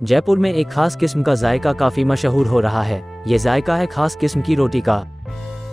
जयपुर में एक खास किस्म का जायका काफ़ी मशहूर हो रहा है। ये जायका है खास किस्म की रोटी का।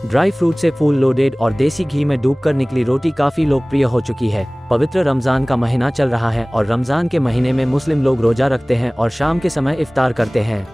ड्राई फ्रूट से फूल लोडेड और देसी घी में डूबकर निकली रोटी काफ़ी लोकप्रिय हो चुकी है। पवित्र रमज़ान का महीना चल रहा है और रमज़ान के महीने में मुस्लिम लोग रोजा रखते हैं और शाम के समय इफ्तार करते हैं।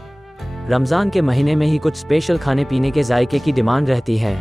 रमज़ान के महीने में ही कुछ स्पेशल खाने पीने के जायके की डिमांड रहती है।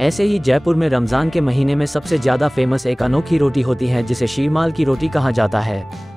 ऐसे ही जयपुर में रमज़ान के महीने में सबसे ज़्यादा फ़ेमस एक अनोखी रोटी होती है जिसे शीरमाल की रोटी कहा जाता है।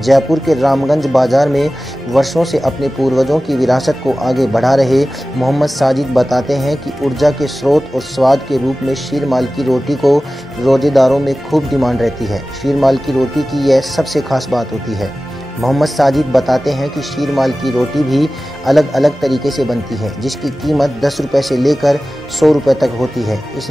जयपुर के रामगंज बाज़ार में वर्षों से अपने पूर्वजों की विरासत को आगे बढ़ा रहे मोहम्मद साजिद बताते हैं कि ऊर्जा के स्रोत और स्वाद के रूप में शीरमाल की रोटी को रोजेदारों में खूब डिमांड रहती है। शीरमाल की रोटी की यह सबसे खास बात होती है। मोहम्मद साजिद बताते हैं कि शीरमाल की रोटी भी अलग अलग तरीके से बनती है, जिसकी कीमत दस रुपये से लेकर सौ रुपये तक होती है। इस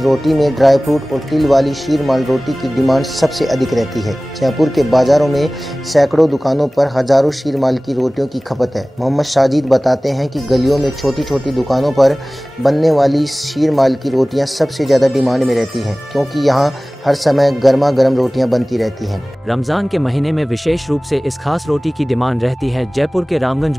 रोटी में ड्राई फ्रूट और तिल वाली शीरमाल रोटी की डिमांड सबसे अधिक रहती है। जयपुर के बाज़ारों में सैकड़ों दुकानों पर हज़ारों शीरमाल की रोटियों की खपत है। मोहम्मद साजिद बताते हैं कि गलियों में छोटी छोटी दुकानों पर बनने वाली शीरमाल की रोटियाँ सबसे ज़्यादा डिमांड में रहती हैं, क्योंकि यहाँ हर समय गर्मा गर्म रोटियाँ बनती रहती हैं। रमज़ान के महीने में विशेष रूप से इस खास रोटी की डिमांड रहती है। जयपुर के रामगंज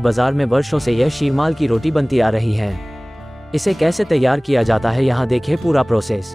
बाज़ार में वर्षों से यह शीरमाल की रोटी बनती आ रही है। इसे कैसे तैयार किया जाता है, यहाँ देखे पूरा प्रोसेस।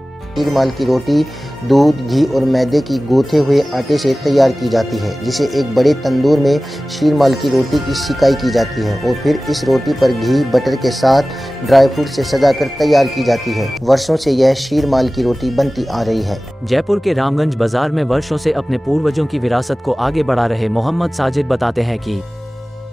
माल की रोटी, दूध, घी और मैदे की गूथे हुए आटे से तैयार की जाती है, जिसे एक बड़े तंदूर में शीर माल की रोटी की सिकाई की जाती है और फिर इस रोटी पर घी, बटर के साथ ड्राई फ्रूट से सजाकर तैयार की जाती है। वर्षों से यह शीर माल की रोटी बनती आ रही है। जयपुर के रामगंज बाज़ार में वर्षों से अपने पूर्वजों की विरासत को आगे बढ़ा रहे मोहम्मद साजिद बताते हैं की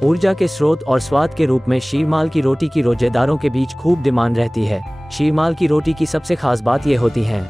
ऊर्जा के स्रोत और स्वाद के रूप में शीरमाल की रोटी की रोजेदारों के बीच खूब डिमांड रहती है। शीरमाल की रोटी की सबसे खास बात यह होती है।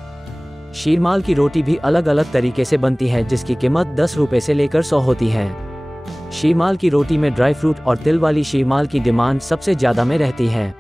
शीरमाल की रोटी भी अलग अलग तरीके से बनती है जिसकी कीमत दस रुपए से लेकर सौ होती है। शीरमाल की रोटी में ड्राई फ्रूट और तिल वाली शीरमाल की डिमांड सबसे ज़्यादा में रहती है।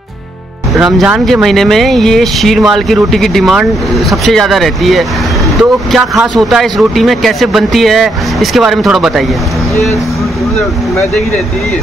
रमज़ान के महीने में ये शीरमाल की रोटी की डिमांड सबसे ज़्यादा रहती है। तो क्या खास होता है इस रोटी में? कैसे बनती है? इसके बारे में थोड़ा बताइए। ये मैदे की रहती है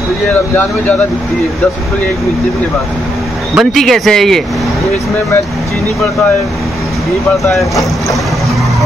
तो ये रमज़ान में ज़्यादा बिकती है। दस रुपये एक मिलती भी पास बनती कैसे है ये? ये इसमें मैं चीनी पड़ता है घी पड़ता है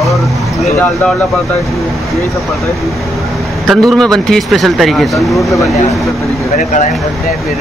और ये डालडा वालडा पड़ता है इसमें यही सब पड़ता है। तंदूर में बनती है स्पेशल तरीके हाँ, से? तंदूर में बनती है स्पेशल तरीके से। कढ़ाई में बनते हैं फिर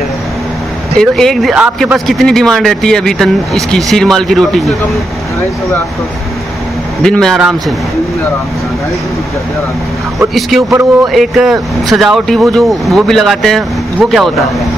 एक, एक आपके पास कितनी डिमांड रहती है अभी तन इसकी सीर माल की रोटी की? कम ढाई सौ के आसपास। दिन में आराम से। दिन में आराम से हैं और इसके ऊपर वो एक सजावटी वो जो वो भी लगाते हैं वो क्या होता है?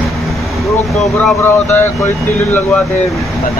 तो कोबरा वोबरा होता है कोई तिल लगवाते हैं।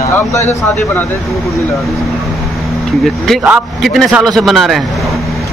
हम तो ऐसे सादे बनाते हैं तो कुछ नहीं लगाते। ठीक है। कि आप कितने सालों से बना रहे हैं?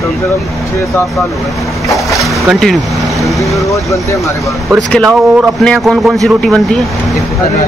कम से कम छः सात साल हो गए। कंटिन्यू क्योंकि रोज बनते हैं हमारे पास। और इसके अलावा और अपने यहाँ कौन कौन सी रोटी बनती है?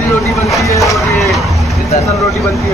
रोटी बनती है और ये रोटी बनती है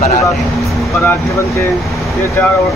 पराठे बनते हैं। ये चार और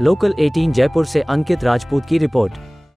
लोकल 18 जयपुर से अंकित राजपूत की रिपोर्ट।